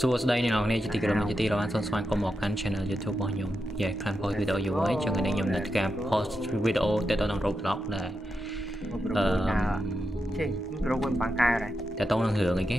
សួស្តីអ្នកនរគ្នាជាទីគោរពនិងជាទីរាប់អានសូមស្វាគមន៍មកកាន់ Channel YouTube របស់ខ្ញុំយ៉ាខាន post វីដេអូយូរហើយចឹងថ្ងៃនេះខ្ញុំនៅការ post វីដេអូទាក់ទងនឹង Roblox ដែរអឺចេះរកវិញបាំងកែដែរទាក់ទងនឹងរឿងអីគេ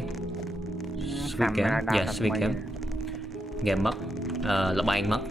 Sweet Game yeah Sweet Game game មកអឺលបែងមក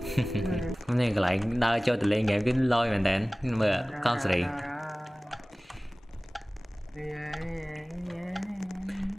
នេះកន្លែងដើរចូលទៅលេង game គឺលយមែនតើមើលកោតសេរី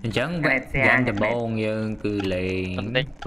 អញ្ចឹងវគ្គយ៉ាងដំបូងយើងគឺលេង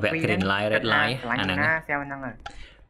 វគ្គ green light red light អាហ្នឹង ណាសែវហ្នឹងហើយ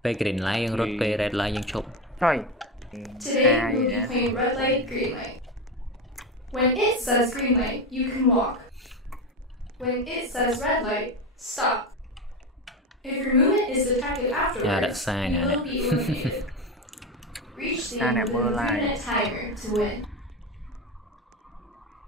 ពេល green light យើងរត់ពេល red light យើងឈប់ ចុយ Today we'll be playing red light, green light. When it says green light, you can walk. When it says red light, stop. If your movement is detected afterwards, that's fine, you isn't will be eliminated. Reach the Sign end at of the blue line. minute timer to win.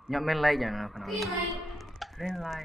nhóm melee chẳng phải nói. Melee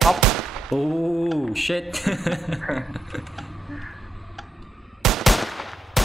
pop oh shit.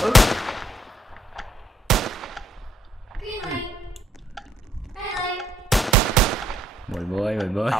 Ừ. mười mươi mười mươi.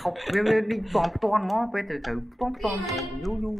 Không biết đi toàn toàn mó bây từ từ. Toàn toàn du du.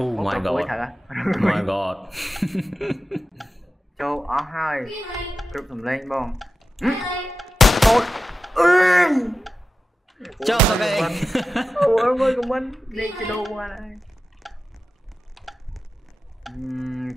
Oh my god. Oh my god. Châu ở hai. Chụp tùm lên bông. Ôi. Châu sao vậy? Ôi ông ơi của mình đi chơi đồ qua đây.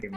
Kiểm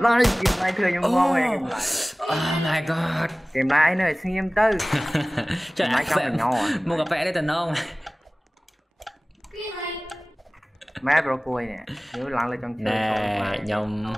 lại kiểm lại thừa nhưng mà ngon này kiểm lại. Oh, oh my god. Kiểm lại nữa em tư. Trời ơi. Một cà phê đấy tần ông. mẹ pro cua nè nếu lắng là trong nè nhầm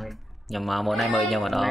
nhầm mà một nay mời nhầm mà đó.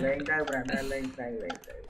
Lên tới lên lên tới lên tới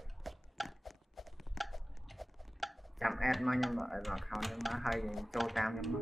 chậm ad mà nhưng mà ờ, mà không nhưng mà hơi trâu tam nhưng mà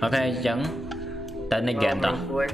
ok chẳng tên này game đó. Rồi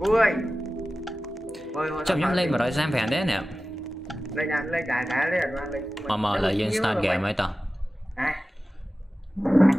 cuối chậm nhắm lên mà rồi xem phèn đấy nè. Lên đàn lên đại đá lên mà mà lại dân start game ấy tao.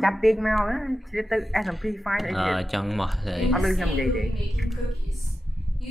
ចាប់ទាញមកណាជ្រៀតទៅ SMP file អីទៀតអឺចង់មកហើយអត់លើខ្ញុំនិយាយទេ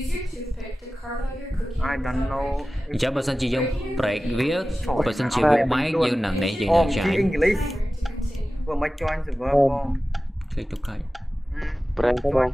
Use your toothpick to carve out your cookie. I don't know. អញ្ចឹងបើសិនជាយើង break វាបើសិនជាវាបែកយើងនឹងនេះយើងនឹងចាយ English ធ្វើមិនចាញ់ server បង click to click break ទៅបង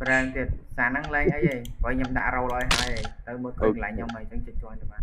break ទៀតសារហ្នឹងលេងអីហីបើខ្ញុំដាក់ roll ឲ្យហើយទៅមើលឃើញកន្លែងខ្ញុំហើយអញ្ចឹងចិត្តចាញ់ទៅបាន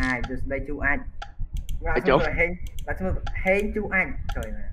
អាយទស្សនីជួអាច là chỗ. hên. Là chúng hên chú anh. Trời này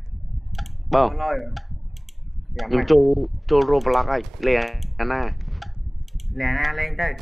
vâng dạ, nhưng chu chu roblox ấy lè na. Lè na lên tới.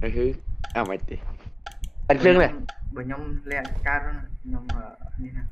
Cái thứ à mày đi anh dương này. Bởi nhóm lè ca đó nhóm ờ, như nào?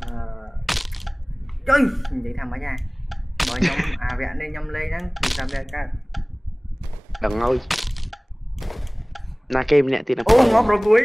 Ờ. Chơi vậy thằng mấy nhà bởi nhóm à vẹn nên nhóm lên nắng thì sao lè ca. Đừng ngồi. Na kem nhẹ thì nó ô ngót rồi cuối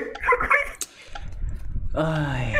ơi.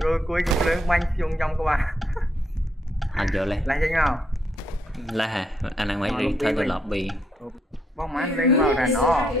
Rồi cuối cùng lấy banh xuống trong các bạn. À, anh vô lên. Lên chứ không lên hả? Anh đang ờ, mấy đi. thôi tôi lọt bì bóng anh lên vào là nó.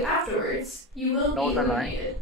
Đâu ta lại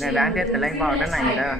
này đáng chết phải lên vào đến này đó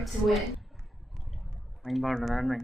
anh vào là đến này.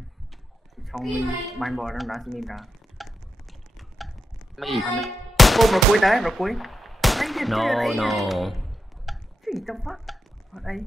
Xong mình banh bò nó đã xin mình ra mày. Ôm rồi cuối đấy rồi cuối. No no. Gì trong phát? Ở đây.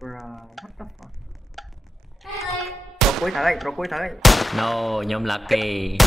Bruh, what the fuck? Pro cuối thấy, pro cuối thấy. No, nhóm kỳ.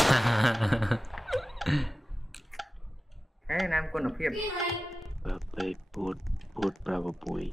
Cái nam quân độc hiệp. Babe, put, put, bravo boy.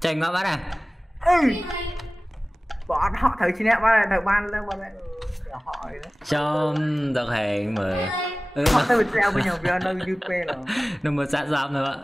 Chành quá bác à? Ừ. Bọn họ thấy chị nè, bác được ban lên bọn này. Cho được hẹn mà. Saya punya biar nak jumpa lah. Nama sat sam tu pak.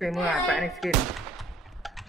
Cái mưa à, bạn. Này skin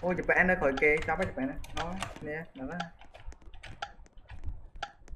Ôi, chụp bạn nó khỏi kê, sao bắt chụp bạn nó Đó, nè, nó là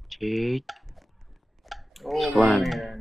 Chết Ô, bạn vâng. này là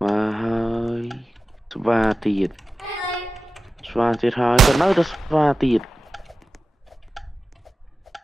Mà hơi. Và tiền ស្វាទៀតហើយក៏នៅតែស្វាទៀត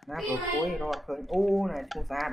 ណាប្រគួយរត់ឃើញអូណែឈ្មោះស្អាត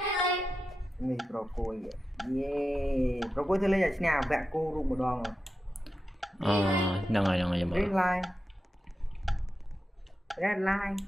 Red light. នេះប្រគួយយេប្រគួយធ្វើលេងឲ្យឆ្ងាយវគ្គគូរូបម្ដង អឺហ្នឹងហើយហ្នឹងហើយចាំមើល Green line Red line Red light.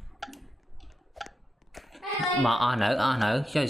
មកអស់នៅអស់នៅជួយ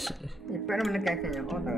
នេះពេលមិនកាច់ខ្ញុំអត់ទៅ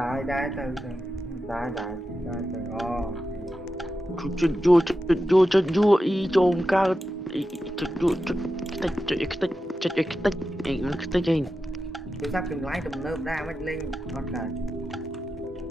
ដែរដែរទៅ ដែរដែរដែរទៅអូចុចយួរចុចយួរចុចយួរអ៊ីចូលកើតអ៊ីចុចយួរចុចខ្ទេចចុចខ្ទេចចុចខ្ទេចអីមិនខ្ទេចអីទូរស័ព្ទចម្លាយទំនើបដែរមិនលេងអត់កើត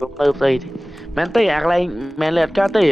ទៅទៅស្អីទេមែនទេអាកន្លែងមែនលេអត់កើតទេ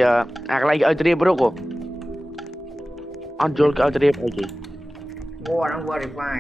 អាកន្លែងឲ្យត្រៀមរុកអត់យល់ឲ្យត្រៀមអីគេងួរហ្នឹង verify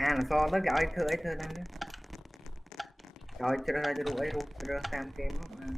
អានអសទៅគេឲ្យធ្វើអីធ្វើហ្នឹងទៅគេ ឲ្យជ្រើសឲ្យរូបអីរូបជ្រើសតាមគេមកណា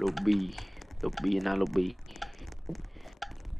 lobby lobby ណា lobby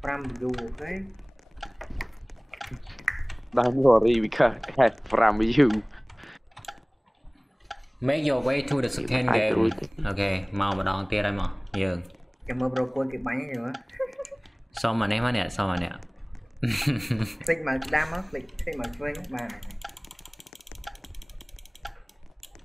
5 view ហើយដល់យូរីវិកាខែ5 view make your way to the second game អូខេមកម្ដងទៀតហើយមកយើងចាំមើលប្រគួនគេបាញ់ហ្នឹងសុំអានេះមកនេះសុំអានេះតិចមកដាំមកភ្លេចភ្លេចមកឆ្វេងបាន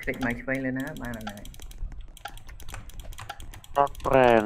ฟกต์มาช่วยเลยนะมาหน่อย not prank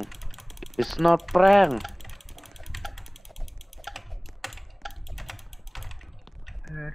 it's not prank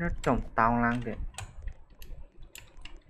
รถจมตองลังเด็ด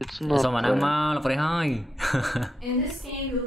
it's not สมานังมาเราไปให้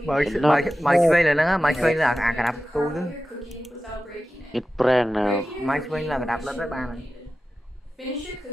มามามาช่วยเลยนะมาช่วยหลยอ่ากระดับตู้ด้วย it prank มาช่วยหลยกระดับแล้วได้บ้าง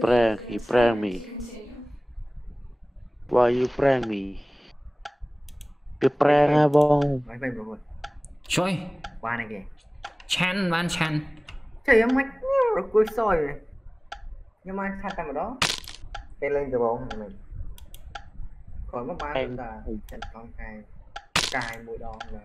prank he prank me Why you prank me? You prank ហ่าបង Mày mày bro bro. ជួយ Qua này kìa. ឆាន់បានឆាន់ Trời ơi mày rồi cuối soi rồi. Nhưng mà sao tao mà đó? Cái lên cho bọn mình. Còn mất ba Em- chúng ta trận con cài cài mũi đòn là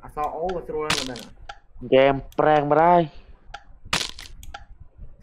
à sao ố và sro lên một lần à? ហ្គេមប្រាំងបរាយ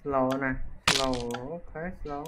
Slow nè, slow, ok slow.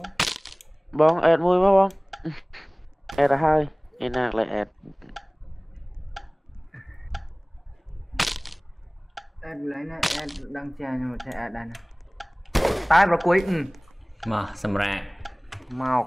បងអេតមួយមកបងអេតទៅហើយឯណាកន្លែងអេតអេដឡើងណាអេដដឹងចាខ្ញុំចេះអេដដែរណាតែប្រគួយអឺមកសម្រាប់មក